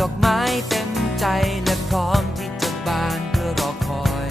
ดอกไม้เต็มใจและพร้อมที่จะบานเพื่อรอคอย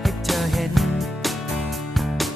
ให้เธอเห็น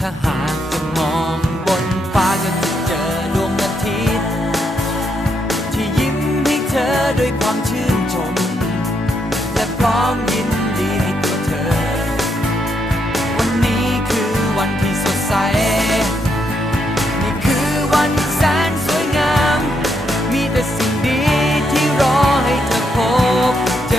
ถ้าหากจะมองบนฟ้าก็จะเจอดวงอาทิตย์ที่ยิ้มให้เธอด้วยความชื่นชม และพร้อมยิน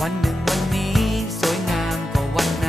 วันหนึ่งวันนี้สวยงามกว่าวันไหน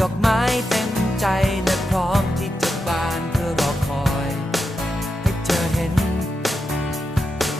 ดอกไม้เต็มใจและพร้อมที่จะบานเพื่อรอคอย ให้เธอเห็น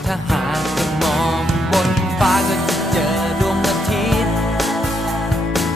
ถ้าหากจะมองบนฟ้าก็จะเจอดวงอาทิตย์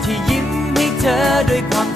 ที่ยิ้มให้เธอด้วยความ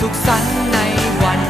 สุขสันต์ในวัน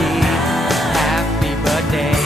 ดีๆ Happy Birthday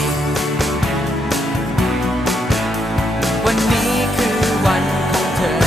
วันนี้คือวันของเธอ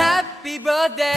Happy Birthday